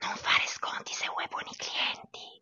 Non fare sconti se vuoi buoni clienti.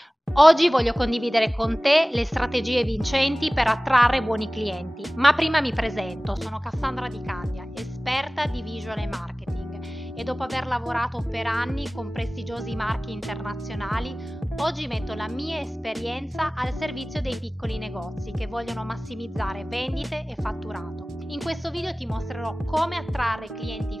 Oggi voglio condividere con te le strategie vincenti per attrarre buoni clienti, ma prima mi presento, sono Cassandra Di Candia, esperta di visual marketing e dopo aver lavorato per anni con prestigiosi marchi internazionali, oggi metto la mia esperienza al servizio dei piccoli negozi che vogliono massimizzare vendite e fatturato. Questo video ti mostrerò come attrarre clienti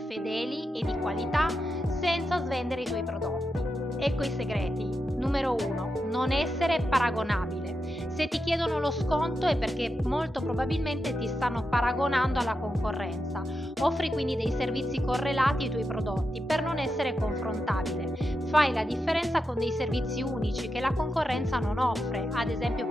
fedeli e di qualità senza svendere i tuoi prodotti. Ecco i segreti. Numero 1. Non essere paragonabile. Se ti chiedono lo sconto è perché molto probabilmente ti stanno paragonando alla concorrenza. Offri quindi dei servizi correlati ai tuoi prodotti per non essere confrontabile. Fai la differenza con dei servizi unici che la concorrenza non offre, ad esempio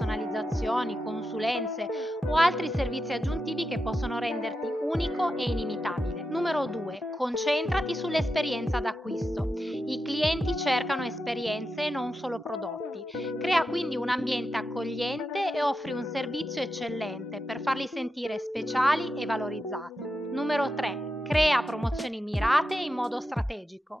personalizzazioni, consulenze o altri servizi aggiuntivi che possono renderti unico e inimitabile. Numero 2. Concentrati sull'esperienza d'acquisto. I clienti cercano esperienze e non solo prodotti. Crea quindi un ambiente accogliente e offri un servizio eccellente per farli sentire speciali e valorizzati. Numero 3 crea promozioni mirate in modo strategico,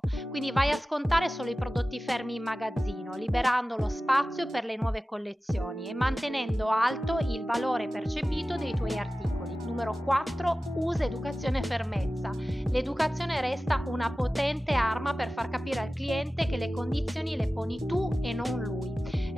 quindi vai a scontare solo i prodotti fermi in magazzino, liberando lo spazio per le nuove collezioni e mantenendo alto il valore percepito dei tuoi articoli. Numero 4. Usa educazione e fermezza. L'educazione resta una potente arma per far capire al cliente che le condizioni le poni tu e non lui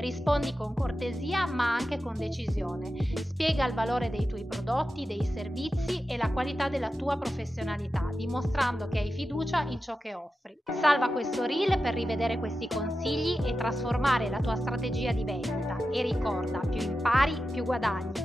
Rispondi con cortesia ma anche con decisione. Spiega il valore dei tuoi prodotti, dei servizi e la qualità della tua professionalità, dimostrando che hai fiducia in ciò che offri. Salva questo reel per rivedere questi consigli e trasformare la tua strategia di vendita e ricorda, più impari, più guadagni.